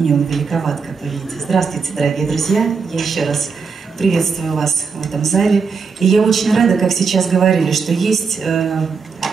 Мне он великоват, как вы видите. Здравствуйте, дорогие друзья. Я еще раз приветствую вас в этом зале. И я очень рада, как сейчас говорили, что есть э,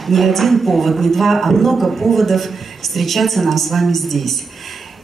не один повод, не два, а много поводов встречаться нам с вами здесь.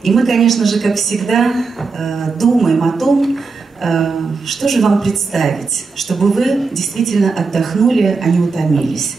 И мы, конечно же, как всегда, э, думаем о том, э, что же вам представить, чтобы вы действительно отдохнули, а не утомились.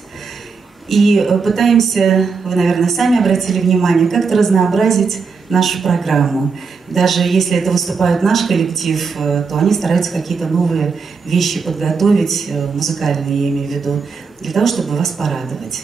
И э, пытаемся, вы, наверное, сами обратили внимание, как-то разнообразить нашу программу. Даже если это выступает наш коллектив, э, то они стараются какие-то новые вещи подготовить, э, музыкальные, я имею в виду, для того, чтобы вас порадовать.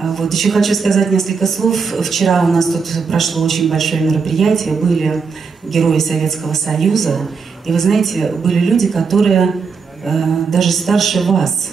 А вот еще хочу сказать несколько слов. Вчера у нас тут прошло очень большое мероприятие, были герои Советского Союза, и вы знаете, были люди, которые э, даже старше вас,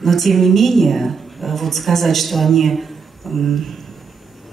но тем не менее, э, вот сказать, что они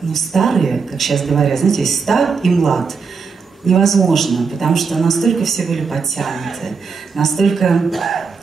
ну, старые, как сейчас говорят, знаете, стар и млад, невозможно, потому что настолько все были подтянуты, настолько,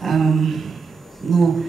эм, ну,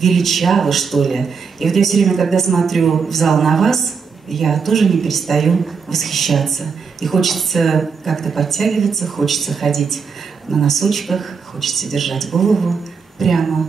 величавы, что ли. И вот я все время, когда смотрю в зал на вас, я тоже не перестаю восхищаться. И хочется как-то подтягиваться, хочется ходить на носочках, хочется держать голову прямо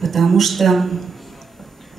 потому что,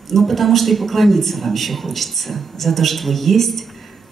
ну, потому что и поклониться вам еще хочется за то, что вы есть.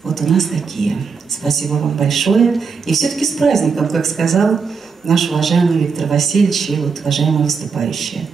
Вот у нас такие. Спасибо вам большое. И все-таки с праздником, как сказал наш уважаемый Виктор Васильевич и вот уважаемые выступающие.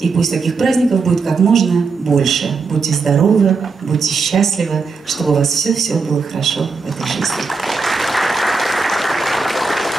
И пусть таких праздников будет как можно больше. Будьте здоровы, будьте счастливы, чтобы у вас все-все было хорошо в этой жизни.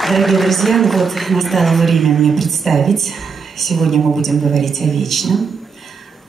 Дорогие друзья, вот настало время мне представить Сегодня мы будем говорить о вечном,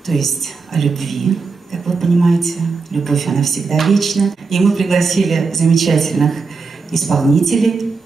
то есть о любви, как вы понимаете. Любовь, она всегда вечна. И мы пригласили замечательных исполнителей,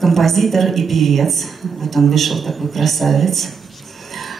композитор и певец. Вот он вышел такой красавец.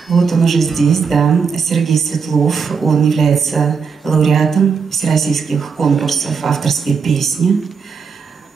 Вот он уже здесь, да, Сергей Светлов. Он является лауреатом всероссийских конкурсов авторской песни.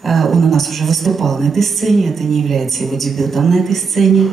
Э, он у нас уже выступал на этой сцене, это не является его дебютом на этой сцене.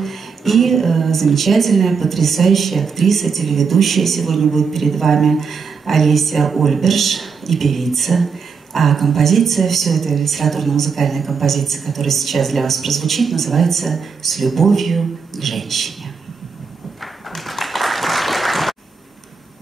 И э, замечательная, потрясающая актриса, телеведущая сегодня будет перед вами Олеся Ольберш и певица. А композиция, все это литературно-музыкальная композиция, которая сейчас для вас прозвучит, называется «С любовью к женщине».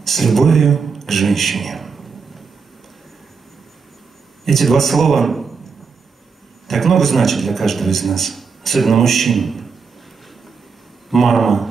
С любовью к женщине. Эти два слова так много значат для каждого из нас, особенно мужчин. Мама.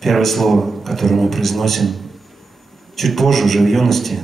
Первое слово, которое мы произносим. Чуть позже, уже в юности.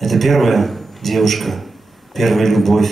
Это первая девушка, первая любовь.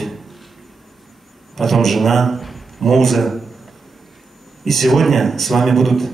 Потом жена, муза. И сегодня с вами будут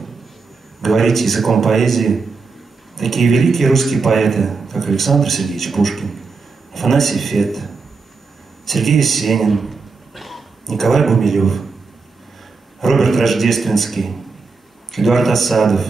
говорить языком поэзии такие великие русские поэты, как Александр Сергеевич Пушкин, Афанасий Фет, Сергей Есенин, Николай Гумилев – Роберт Рождественский, Эдуард Осадов.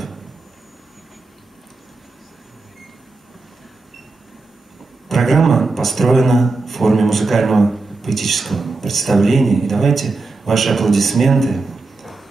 Программа построена в форме музыкального поэтического представления. И давайте ваши аплодисменты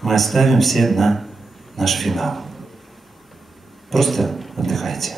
мы оставим все на наш финал. Просто отдыхайте.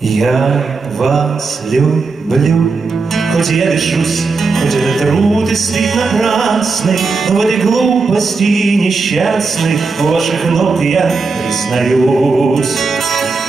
Я вас люблю, хоть я лишусь, хоть это труд и стыд напрасный, в этой глупости несчастной у ваших ног я признаюсь.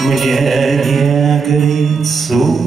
Мне не к лицу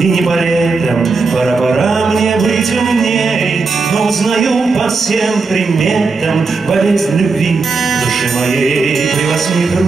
и не по летам, пора-пора мне быть умней, но узнаю по всем приметам болезнь любви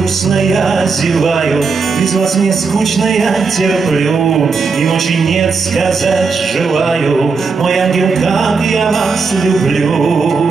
грустно я зеваю, без вас мне скучно я терплю, и ночи нет сказать желаю, мой ангел, как я вас люблю.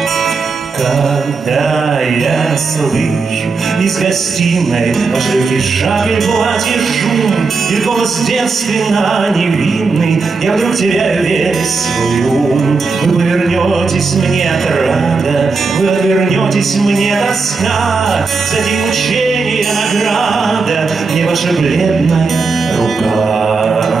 Когда я слышу из гостиной Ваш легкий шаг платье шум И голос детственно невинный Я вдруг теряю весь свой ум. Вы повернетесь мне от рада Вы отвернетесь мне тоска За эти мучения награда Мне ваша бледная рука.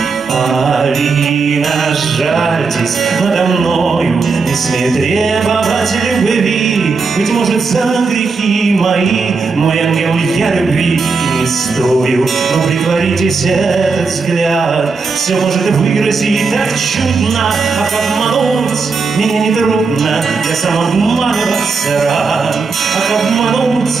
Алина, жальтесь надо мною смей требовать любви, Быть может, за грехи мои, Мой ангел, я любви не пустую, но притворитесь этот взгляд, все может выразить так чудно, а обмануть меня нетрудно, я сам обманываться рад. А обмануть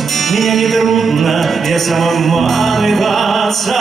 меня нетрудно, я сам обманываться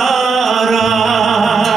рад.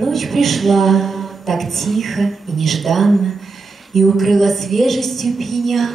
Ночь пришла так тихо и нежданно, И укрыла свежестью пьяня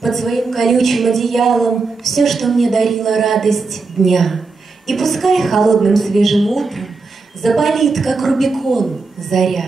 Под своим колючим одеялом Все, что мне дарила радость дня. И пускай холодным свежим утром Запалит, как Рубикон, заря,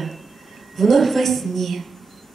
Вновь во сне,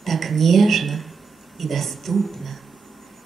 так нежно и доступно,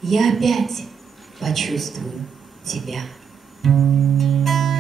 Я опять почувствую тебя. Какое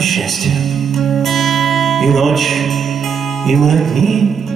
счастье! И ночь, и мы одни,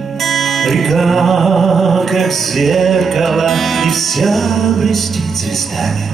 Река, как зеркало, И вся блестит звездами.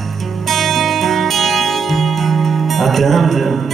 А там-то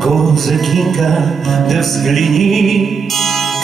голос закинка, Да взгляни,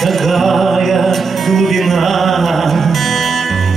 какая глубина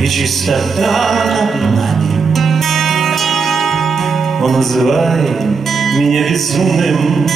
И чистота над нами. Он называет меня безумным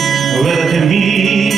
в этот миг.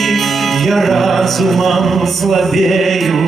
Я разумом слабею,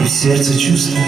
и в сердце чувство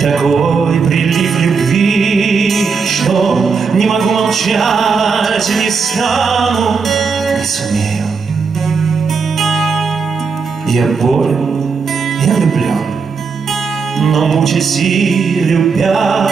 такой прилив любви, что не могу молчать, не стану, не сумею. Я болен, я влюблен, но мучаясь и любя,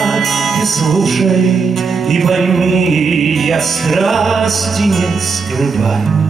ты слушай и пойми, я страсти не скрываю.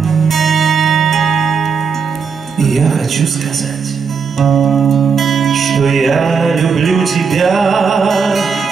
И я хочу сказать, что я люблю тебя,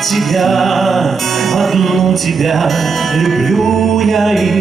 тебя, одну тебя люблю я и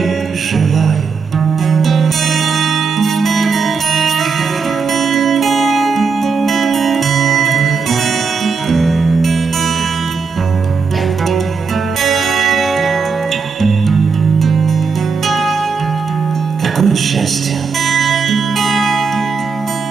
Какое счастье!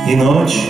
И ночь,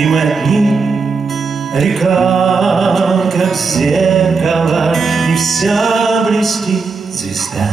и мы одни, Река, как зеркало, И вся блестит звездами.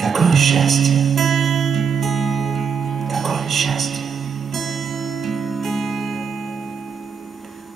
Какое счастье! Какое счастье!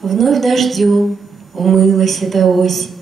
Вновь дождем умылась эта осень,